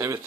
Evet.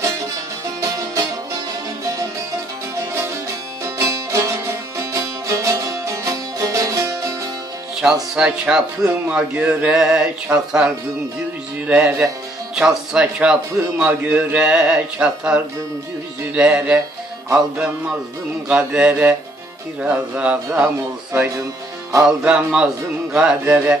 Çalsa çapıma göre çatardım dürzülere Çalsa çapıma göre çatardım dürzülere Aldanmazdım kadere. Biraz adam olsaydım Aldanmazdım kadere.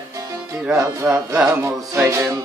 Biraz adam olsaydım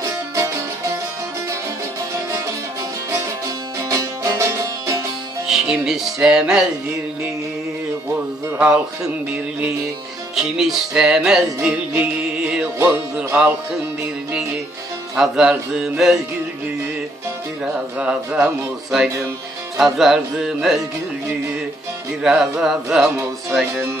Kim istemez dirliği, kozdur halkın birliği. Kim istemez dirliği, kozdur halkın birliği. Tadardım özgürlüğü, biraz adam olsaydım. Tadardım özgürlüğü, biraz adam olsaydım.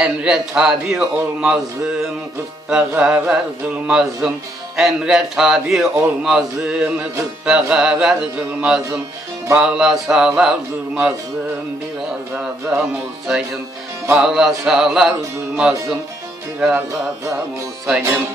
Emre tabi olmazdım, gırtla karar kılmazdım. Emre tabi olmazdım, gırtla karar kılmazdım. Bağlasalar durmazdım, biraz adam olsaydım. Bağlasalar durmazdım, biraz adam olsaydım.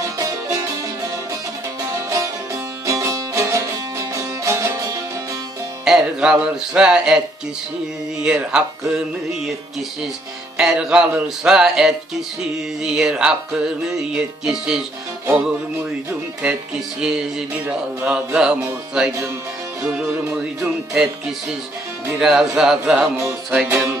Er kalırsa etkisiz yer hakkını yetkisiz? Er kalırsa etkisiz yer hakkını yetkisiz? Olur muydum tepkisiz? Biraz adam olsaydım Durur muydum tepkisiz? Biraz adam olsaydım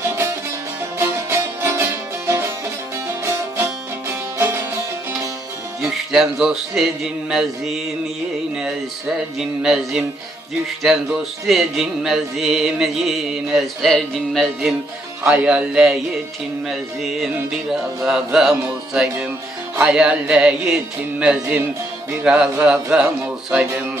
Düşten dost edinmezdim yine serdinmezdim Düşten dost edinmezdim yine serdinmezdim Hayalle yetinmezdim biraz adam olsaydım. Hayalle yetinmezdim biraz adam olsaydım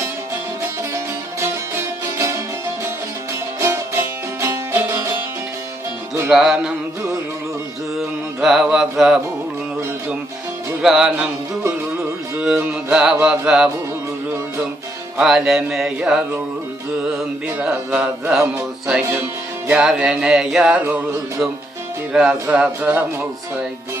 Duranım durulurdum, davada bulunurdum. Duranım durulurdum, davada bulunurdum. Aleme yar olurdum, biraz adam olsaydım. Yarene yar olurdum, biraz adam olsaydım.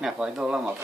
Ne fayda olamadı.